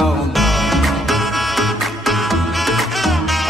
alone,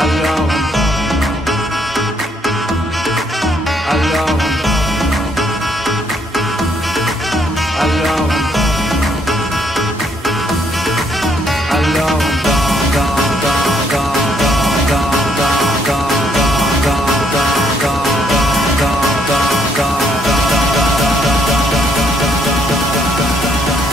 alone.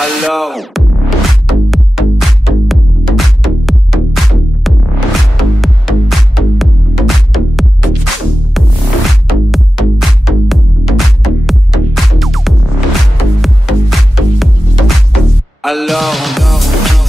Alors. Alors,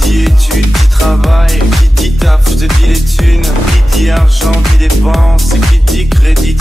qui dit études, qui travaille, qui dit taf, je te dis les thunes, qui dit argent, dit dépense, qui dit crédit,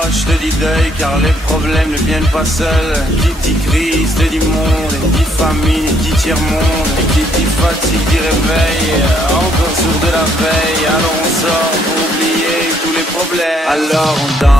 proche, te dit deuil, car les problèmes ne viennent pas seuls, qui dit crise, te dit monde, dit famille, dit tiers-monde, et qui dit fatigue, dit réveil, encore sourd de la veille, alors on sort pour oublier tous les problèmes. Alors on danse.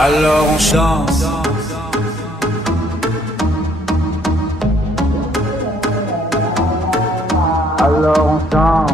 Alors on chante. Alors on chante.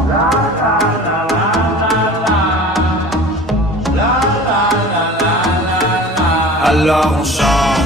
Alors on chante.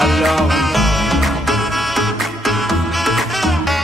Alors on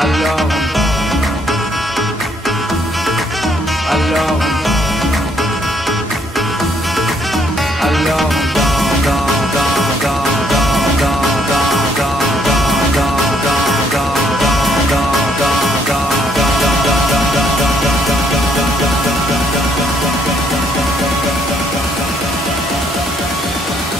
Alors Alors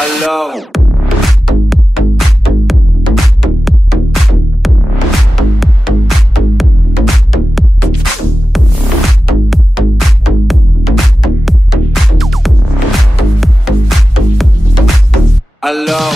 Alors. Alors,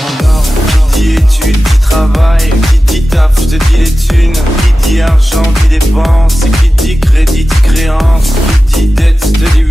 qui dit études, qui travaille, qui dit taf, je te dis les thunes, qui dit argent, dit dépense, qui dit crédit, dit créance, qui dit dette, je te dis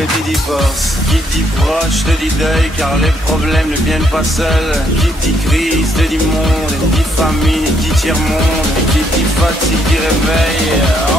et dit divorce, qui dit proche, te dit deuil, car les problèmes ne viennent pas seuls, qui dit crise, te dit monde, dit famille, dit tiers-monde, et qui dit fatigue, dit réveil,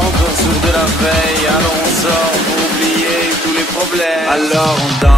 encore sourd de la veille, alors on sort pour oublier tous les problèmes. Alors on danse.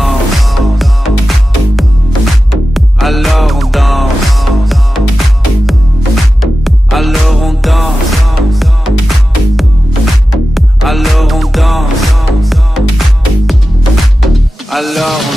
I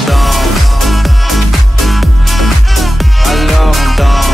love them dogs.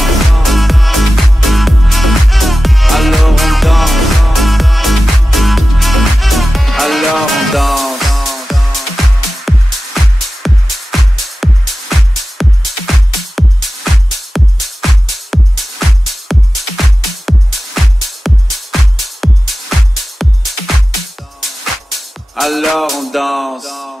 Alors on danse.